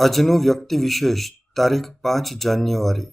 આજનું વ્યક્તિ વિશેષ તારીખ પાંચ જાન્યુઆરી,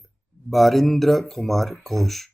બારિન્દ્ર કુમાર ઘોષ.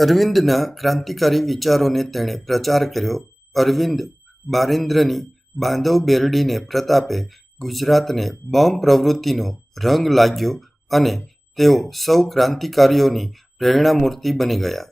અરવિંદના ક્રાંતિકારી વિચારોને તેણે પ્રચાર કર્યો. અરવિંદ બારિન્દ્રની બાંધવ બેરડીને પ્રતાપે ગુજરાતને બોમ્બ પ્રવૃત્તિનો રંગ લાગ્યો અને તેઓ સૌ ક્રાંતિકારીઓની પ્રેરણામૂર્તિ બની ગયા.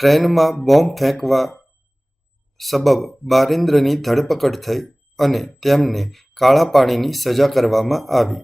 ટ્રેનમાં બોમ્બ ફેંકવા સબબ બારિન્દ્રની ધરપકડ થઈ અને તેમને કાળા પાણીની સજા કરવામાં આવી.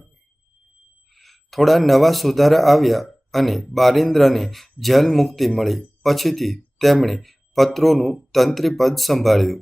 થોડા નવા સુધારા આવ્યા અને બારિન્દ્રને જેલ મુક્તિ મળી. પછીથી તેમણે પત્રોનું તંત્રીપદ સંભાળ્યું.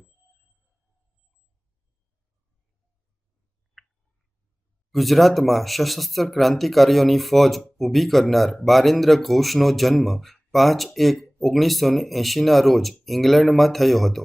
ગુજરાતમાં સશસ્ત્ર ક્રાંતિકારીઓની ફોજ ઊભી કરનાર બારિન્દ્ર ઘોષનો જન્મ પાંચ એક ઓગણીસો ને એંશીના રોજ ઇંગ્લેન્ડમાં થયો હતો.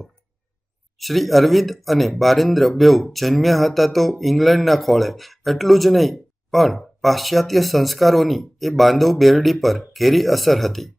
શ્રી અરવિંદ અને બારિન્દ્ર બેઉ જન્મ્યા હતા તો ઇંગ્લેન્ડના ખોળે. એટલું જ નહીં, પણ પાશ્ચાત્ય સંસ્કારોની એ બાંધવ બેરડી પર ઘેરી અસર હતી.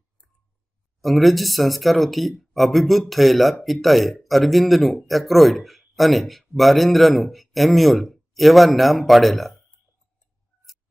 અંગ્રેજી સંસ્કારોથી અભિભૂત થયેલા પિતાએ અરવિંદનું એક્રોઇડ અને બારિન્દ્રનું એમ્યુલ એવા નામ પાડેલા.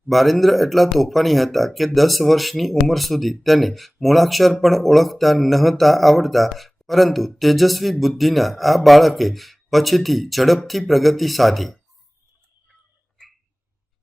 બારિન્દ્ર એટલા તોફાની હતા કે દસ વર્ષની ઉંમર સુધી તેને મૂળાક્ષર પણ ઓળખતા નહોતા આવડતા પરંતુ તેજસ્વી બુદ્ધિના આ બાળકે પછીથી ઝડપથી પ્રગતિ સાધી.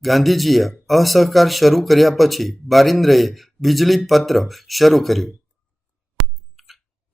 ગાંધીજીએ અસહકાર શરૂ કર્યા પછી બારિન્દ્રએ બિજલી પત્ર શરૂ કર્યું.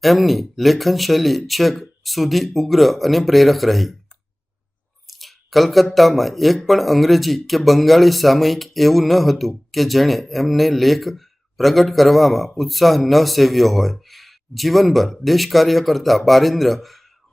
એમની લેખન શૈલી છેક સુધી ઉગ્ર અને પ્રેરક રહી. કલકત્તામાં એક પણ અંગ્રેજી કે બંગાળી સામયિક એવું ન હતું કે જેણે એમને લેખ પ્રગટ કરવામાં ઉત્સાહ ન સેવ્યો હોય. જીવનભર દેશ કાર્ય કરતા બારેન્દ્ર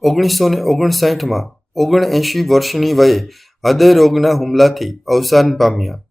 ઓગણીસો ને ઓગણસાઠમાં ઓગણએંશી વર્ષની વયે હૃદયરોગના હુમલાથી અવસાન પામ્યા.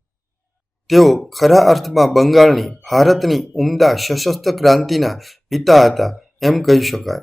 તેઓ ખરા અર્થમાં બંગાળની ભારતની ઉમદા સશસ્ત્ર ક્રાંતિના પિતા હતા એમ કહી શકાય.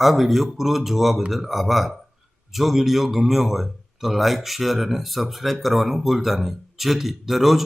આ વીડિયો પૂરો જોવા બદલ આભાર. જો વીડિયો ગમ્યો હોય તો લાઇક શેર અને સબસ્ક્રાઈબ કરવાનું ભૂલતા નહીં. જેથી દરરોજ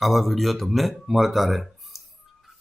આવા વીડિયો તમને મળતા રહે.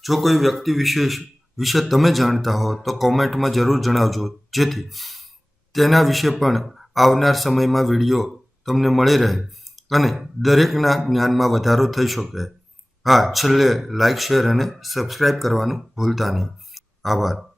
જો કોઈ વ્યક્તિ વિશેષ વિશે તમે જાણતા હો તો કોમેન્ટમાં જરૂર જણાવજો. જેથી તેના વિશે પણ આવનાર સમયમાં વીડિયો તમને મળી રહે અને દરેકના જ્ઞાનમાં વધારો થઈ શકે. હા, છેલ્લે લાઇક શેર અને સબસ્ક્રાઈબ કરવાનું ભૂલતા નહીં. આભાર.